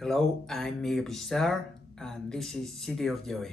Hello, I'm Miguel Pizar, and this is City of Joy.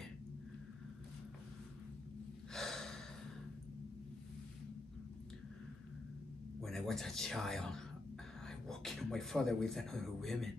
When I was a child, I walked in my father with another woman.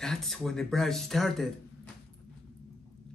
That's when the bride started.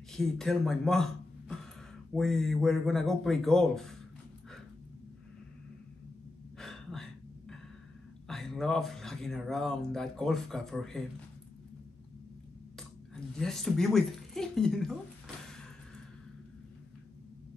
He tell my mom we were gonna go play golf. I, I love looking around that golf cart for him. And just to be with him, you know?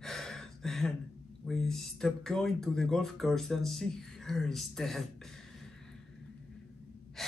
Then we stopped going to the golf course and see her instead.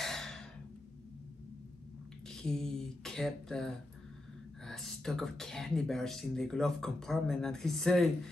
He kept a, a stock of candy bars in the glove compartment and he said,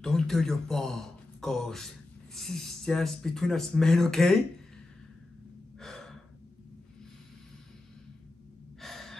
Don't tell your pa, cause this is just between us men, okay?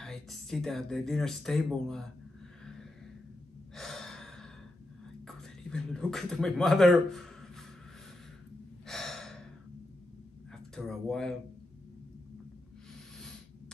I'd sit at the dinner table. Uh, I couldn't even look at my mother. After a while,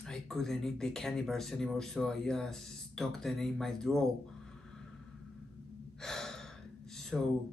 I couldn't eat the candy bars anymore, so I just stuck them in my drawer. So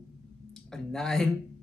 at nine,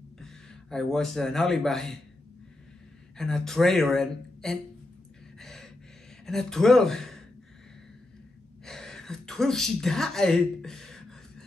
I was an alibi and a traitor, and and and at twelve, at twelve she died.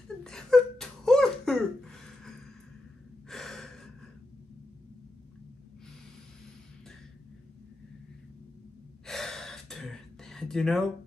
I never told her. After that, you know,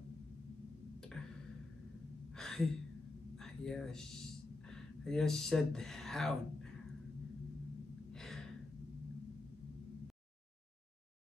I, I just, I just shut down.